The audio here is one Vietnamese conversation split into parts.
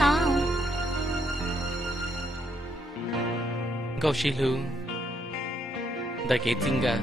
đó. Câu sĩ lương Đại kể tình gà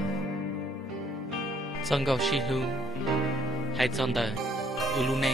Trong câu sĩ lương Hãy trong đời Yêu lưu nè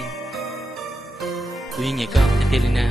Quý nhẹ con Etelina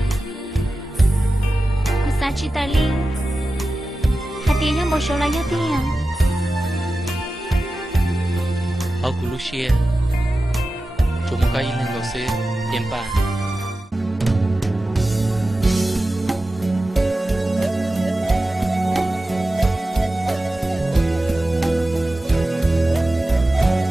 Cô xa chị ta liên Hãy tiền nhau một số là nhau tiền. Hãy cùng lúc chia Chúng ta yên lặng gầu xe Điểm bà.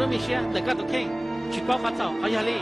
Kalau Malaysia dekat tu keng, cukup macam ayah li.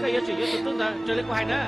Kau ya cuy tu tu dah jadi kau hai na.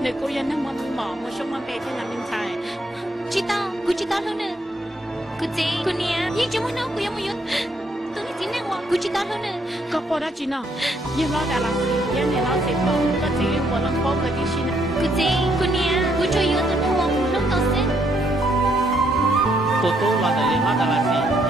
你个人都冇忙，冇想我俾天南边菜。 Chita Ku chita lo ne Ku te Kunia Yang cuma nak ku yang muyut Tu ni tinang wa Ku chita lo ne 个波得转啊！要攞大冷水，一年攞食煲，个自己冇谂煲嗰啲先啊！ Ku te Kunia Ku cho yo tu ni wa Long tau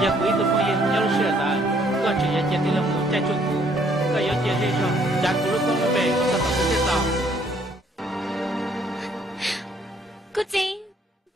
Se Tu tu lah dari lah dah lasi. Ya kui tu pun yang nyuruh sih dah. Kau cuy ya jadi lemu cai cukup. Kau ya jadi sih. Jangan dulu sao. lebih kau tak tahu kita.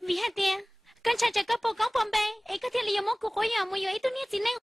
Vì hạt tiền Con trai cha cấp bộ con bom bè ấy có thể là món của khối nhà mua yêu ấy tôi yo Itu nên,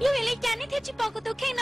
yêu Yo lấy cha nên theo chi bỏ của tôi khen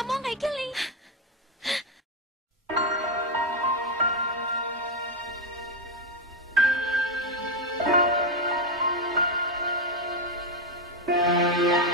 Yeah.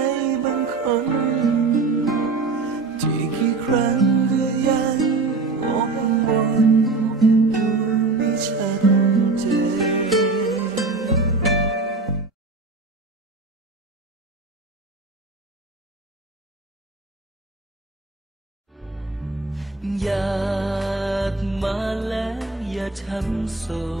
Na mo ngai cái li nhạt mà lẽ ya thắm sâu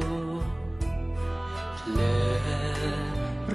แล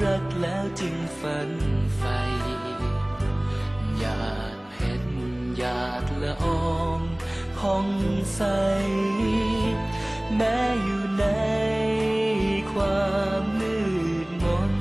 รักแล้วจึงฝันใฝ่หยาดเพชรหยาดละอองผ่องใส แม้อยู่ในความมืดมน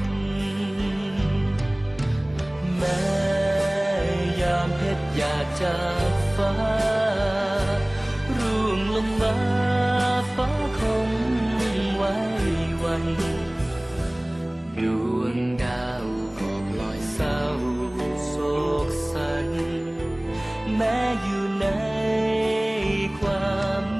แม้ยามเพชรหยาดจากฟ้า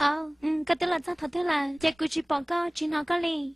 ờ ừ cái tức là sao? Thật tức là chạy cứ chỉ bỏ có chỉ nó có lì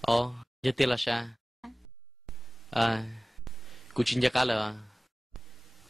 ờ giờ tiếc là sao? À. Cứ chỉ chắc là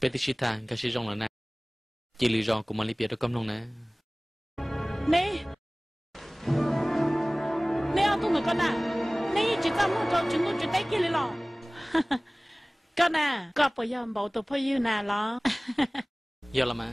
bé tí xí thằng cái xí rong là nè chỉ lì rong của mình lì biết được công nông nè mẹ mẹ ở tụi người con nào mẹ chỉ tao muốn cho chúng tôi chỉ tay kia lì lò. Con à có phải giờ bảo tụi phải yêu nà lo giờ là mà.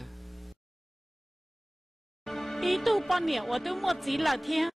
一度半年我都没急了天。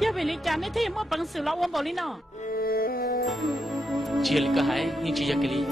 要不你讲那天没本事了，我冇你呢。 chia li ka hai ni chi yakili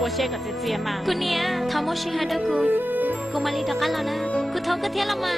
我写个姐姐嘛， ku nia thamoshi hadaku ku mali dakala na ku thau ka thela ma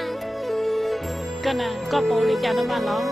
个呢，个保你讲的嘛咯。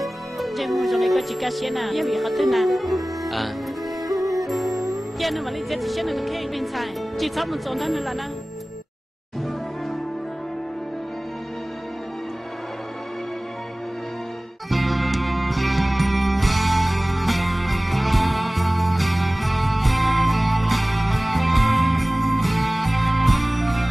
这么说那个几个写呢，也为好的呢。 à 见了嘛，你这次写那个开边菜，几草么做那了呢？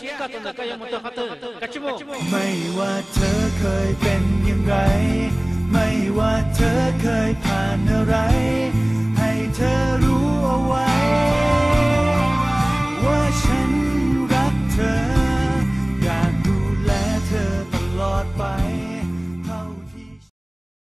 ชียก็ต้นแต่ก็ยังมันตัวเขาตื่นกระชิบ ไม่ว่าเธอเคยเป็นอย่างไร ไม่ว่าเธอเคยผ่านอะไร ให้เธอรู้